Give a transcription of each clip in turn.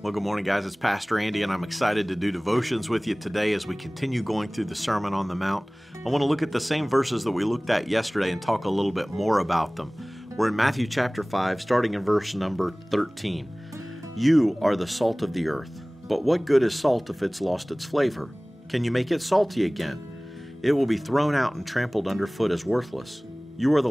Well, good morning, guys. It's Pastor Andy, and I'm excited to do devotions with you today as we continue going through the Sermon on the Mount. I want to look at the same verses that we looked at yesterday and talk a little bit more about them. We're in Matthew chapter 5, starting in verse number 13. You are the salt of the earth, but what good is salt if it's lost its flavor? Can you make it salty again? It will be thrown out and trampled underfoot as worthless. You are the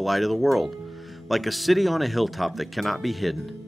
light of the world, like a city on a hilltop that cannot be hidden.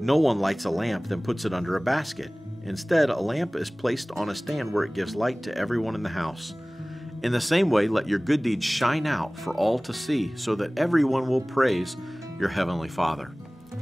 No one lights a lamp, then puts it under a basket. Instead, a lamp is placed on a stand where it gives light to everyone in the house. In the same way, let your good deeds shine out for all to see, so that everyone will praise your heavenly Father.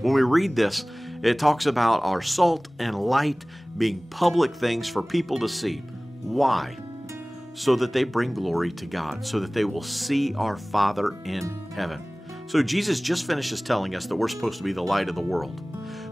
When we read this, it talks about our salt and light being public things for people to see. Why? So that they bring glory to God, so that they will see our Father in heaven. So Jesus just finishes telling us that we're supposed to be the light of the world.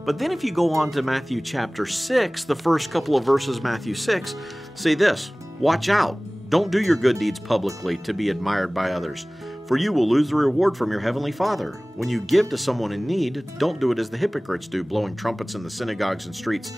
But then if you go on to Matthew chapter 6, the first couple of verses, Matthew 6, say this Watch out. Don't do your good deeds publicly to be admired by others, for you will lose the reward from your heavenly Father. When you give to someone in need, don't do it as the hypocrites do, blowing trumpets in the synagogues and streets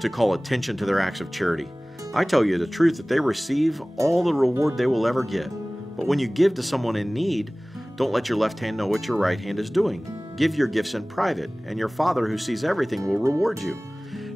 to call attention to their acts of charity. I tell you the truth that they receive all the reward they will ever get. But when you give to someone in need, don't let your left hand know what your right hand is doing. Give your gifts in private, and your Father who sees everything will reward you.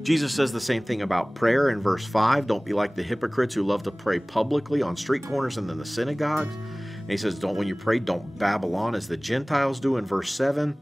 Jesus says the same thing about prayer in verse 5. Don't be like the hypocrites who love to pray publicly on street corners and in the synagogues. And he says, Don't when you pray, don't babble on as the Gentiles do in verse 7.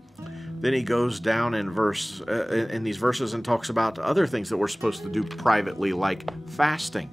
Then he goes down in verse uh, in these verses and talks about other things that we're supposed to do privately, like fasting.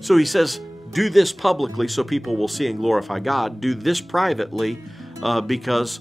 So he says, do this publicly so people will see and glorify God. Do this privately uh, because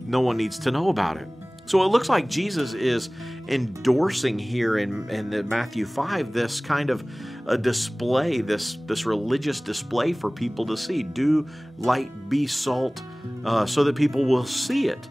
no one needs to know about it. So it looks like Jesus is endorsing here in, in Matthew 5 this kind of a display, this, this religious display for people to see. Do light, be salt, uh, so that people will see it.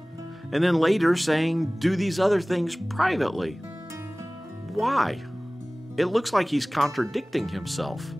And then later saying, do these other things privately. Why? It looks like he's contradicting himself.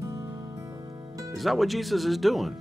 Is that what Jesus is doing?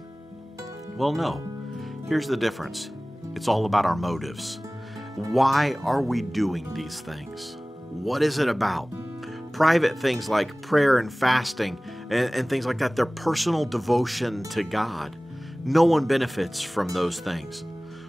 Well, no. Here's the difference it's all about our motives. Why are we doing these things? What is it about? Private things like prayer and fasting and, and things like that, they're personal devotion to God. No one benefits from those things.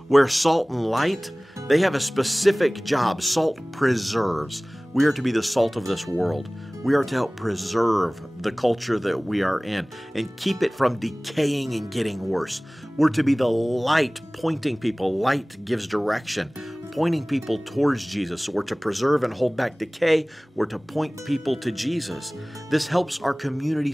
Where salt and light, they have a specific job. Salt preserves. We are to be the salt of this world. We are to help preserve the culture that we are in and keep it from decaying and getting worse. We're to be the light pointing people. Light gives direction, pointing people towards Jesus. So we're to preserve and hold back decay. We're to point people to Jesus. This helps our community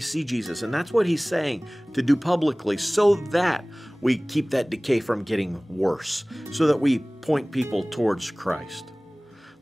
see Jesus. And that's what he's saying to do publicly so that we keep that decay from getting worse, so that we point people towards Christ.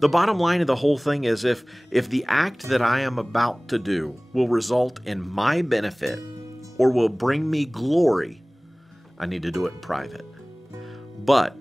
The bottom line of the whole thing is if if the act that I am about to do will result in my benefit or will bring me glory, I need to do it in private. But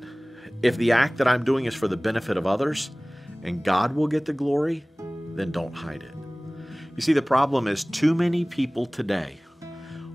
if the act that I'm doing is for the benefit of others and God will get the glory, then don't hide it. You see, the problem is too many people today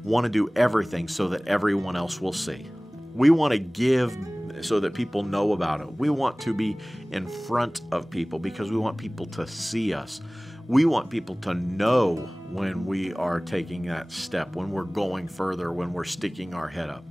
want to do everything so that everyone else will see. We want to give so that people know about it. We want to be in front of people because we want people to see us. We want people to know when we are taking that step, when we're going further, when we're sticking our head up.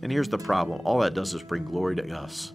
And here's the problem all that does is bring glory to us.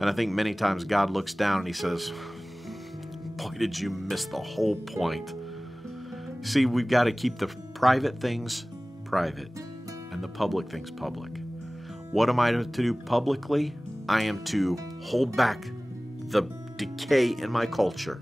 And I think many times God looks down and He says, Boy, did you miss the whole point. See, we've got to keep the private things private and the public things public. What am I to do publicly? I am to hold back the decay in my culture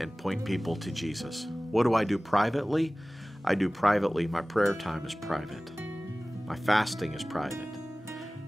and point people to Jesus. What do I do privately? I do privately. My prayer time is private. My fasting is private.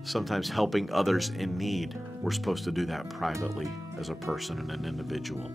Sometimes helping others in need, we're supposed to do that privately as a person and an individual.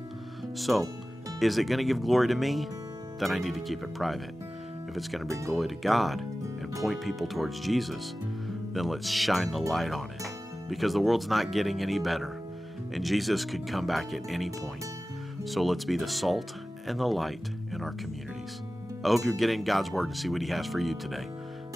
So, is it going to give glory to me? Then I need to keep it private. If it's going to bring glory to God and point people towards Jesus, then let's shine the light on it. Because the world's not getting any better, and Jesus could come back at any point. So let's be the salt and the light in our communities. I hope you get in God's Word and see what He has for you today.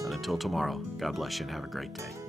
And until tomorrow, God bless you and have a great day.